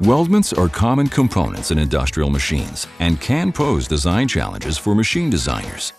Weldments are common components in industrial machines and can pose design challenges for machine designers.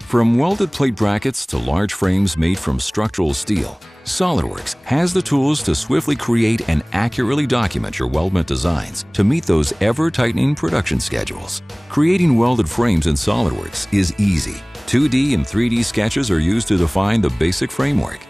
From welded plate brackets to large frames made from structural steel, SOLIDWORKS has the tools to swiftly create and accurately document your weldment designs to meet those ever-tightening production schedules. Creating welded frames in SOLIDWORKS is easy. 2D and 3D sketches are used to define the basic framework.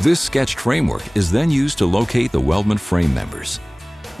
This sketched framework is then used to locate the weldment frame members.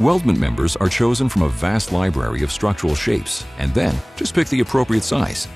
Weldment members are chosen from a vast library of structural shapes and then just pick the appropriate size.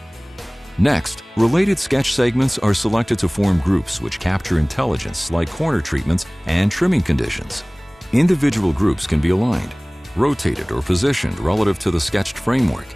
Next, related sketch segments are selected to form groups which capture intelligence like corner treatments and trimming conditions. Individual groups can be aligned, rotated or positioned relative to the sketched framework.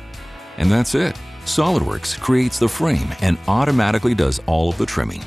And that's it. SOLIDWORKS creates the frame and automatically does all of the trimming.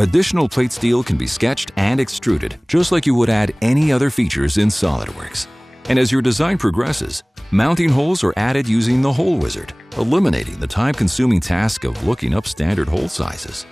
Additional plate steel can be sketched and extruded just like you would add any other features in SOLIDWORKS. And as your design progresses, mounting holes are added using the Hole Wizard, eliminating the time-consuming task of looking up standard hole sizes.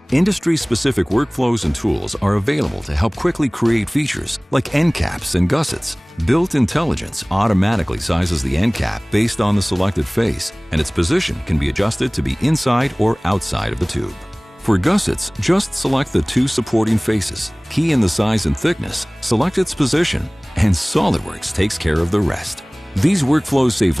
Industry-specific workflows and tools are available to help quickly create features like end caps and gussets. Built Intelligence automatically sizes the end cap based on the selected face, and its position can be adjusted to be inside or outside of the tube. For gussets, just select the two supporting faces, key in the size and thickness, select its position, and SOLIDWORKS takes care of the rest. These workflows save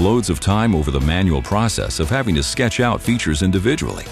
loads of time over the manual process of having to sketch out features individually.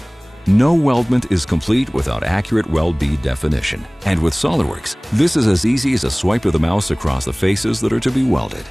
No weldment is complete without accurate weld bead definition, and with SOLIDWORKS, this is as easy as a swipe of the mouse across the faces that are to be welded.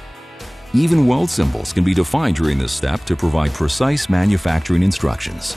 Even weld symbols can be defined during this step to provide precise manufacturing instructions.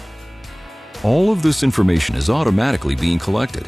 All of this information is automatically being collected.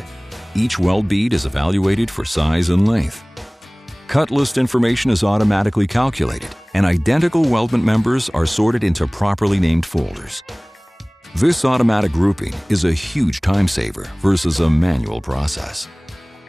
Each weld bead is evaluated for size and length. Cut list information is automatically calculated, and identical weldment members are sorted into properly named folders. This automatic grouping is a huge time saver versus a manual process.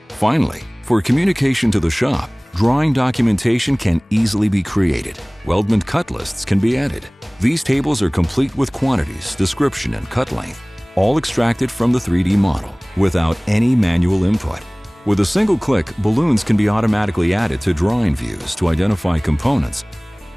Finally, for communication to the shop, drawing documentation can easily be created. Weldment cut lists can be added. These tables are complete with quantities, description, and cut length, all extracted from the 3D model without any manual input. With a single click, balloons can be automatically added to drawing views to identify components,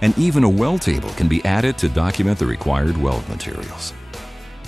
and even a weld table can be added to document the required weld materials.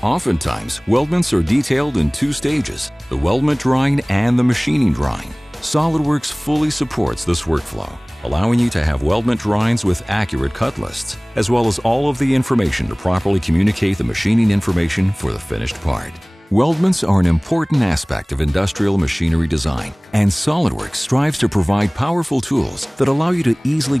Oftentimes, weldments are detailed in two stages, the weldment drawing and the machining drawing. SOLIDWORKS fully supports this workflow, allowing you to have weldment drawings with accurate cut lists, as well as all of the information to properly communicate the machining information for the finished part. Weldments are an important aspect of industrial machinery design, and SOLIDWORKS strives to provide powerful tools that allow you to easily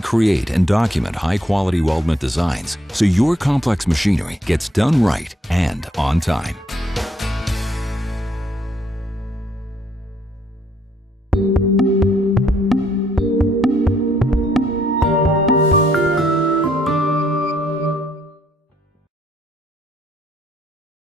create and document high-quality weldment designs so your complex machinery gets done right and on time.